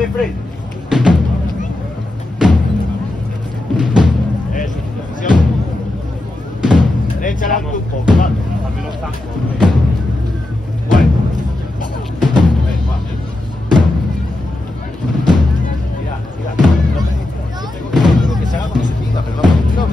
de frente. Eso. Derecha adelante un poco. Dame los tancos. Bueno. Mira, mira. Lo que se haga cuando se pica, pero no.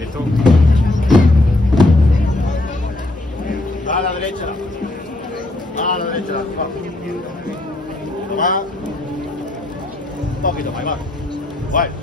Esto. A la derecha. A la derecha. Va. Va. Un poquito más, ahí va. Bueno.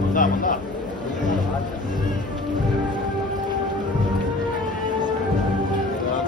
Mondá, mondá.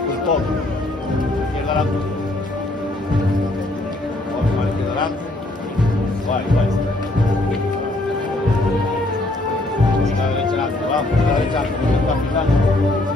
Un poco. Izquierda adelante. Vamos, vale, izquierda adelante. Guay, guay. La derecha adelante, vamos, la derecha adelante, no está pisando.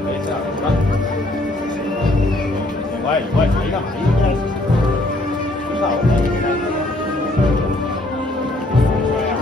Derecha adelante, vamos. Guay, guay, ahí la manilla. Cuidado,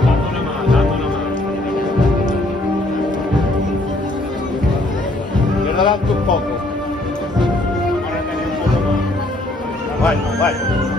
Dando una mano, dando una mano. Izquierda adelante un poco. Ahora tenemos un poco más. Bueno, bueno.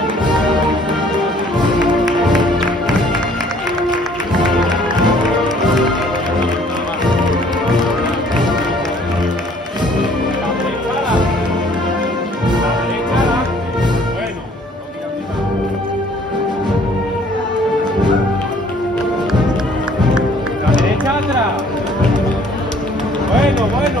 Bueno, bueno.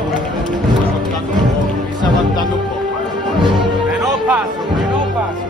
Está aguantando un poco. Menos paso, menos paso.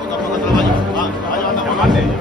Poco a poco te lo va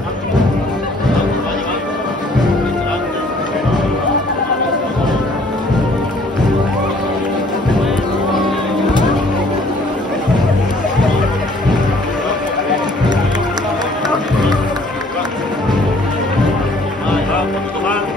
Ahí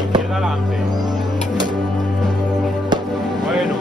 izquierda adelante. Bueno.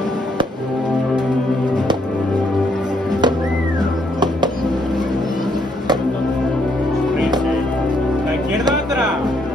La izquierda atrás.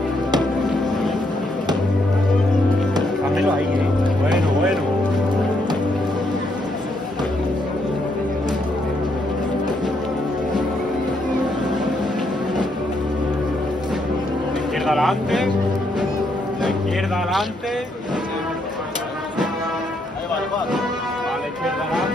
Eh. Bueno, bueno. Izquierda adelante. La izquierda adelante. Ahí va, ahí va. A la izquierda adelante.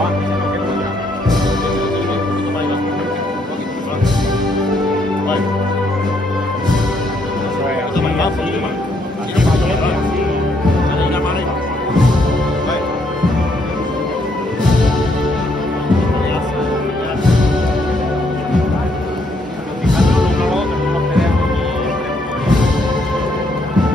Bye.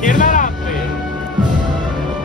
izquierda adelante.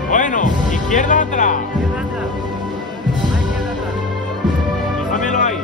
Bueno, izquierda atrás. Izquierda atrás. Ah, izquierda atrás. Pásamelo ahí.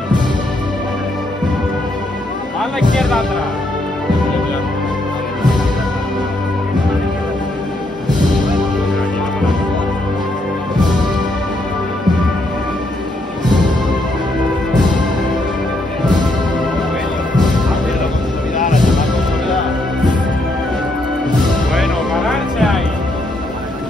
A la izquierda atrás.